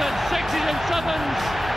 and sixes and sevens.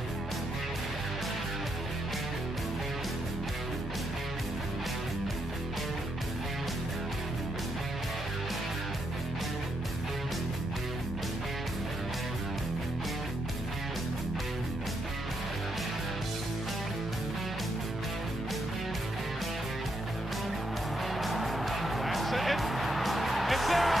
Rivera.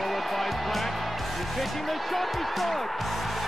Forward by Platt. He's taking the shot. He scores.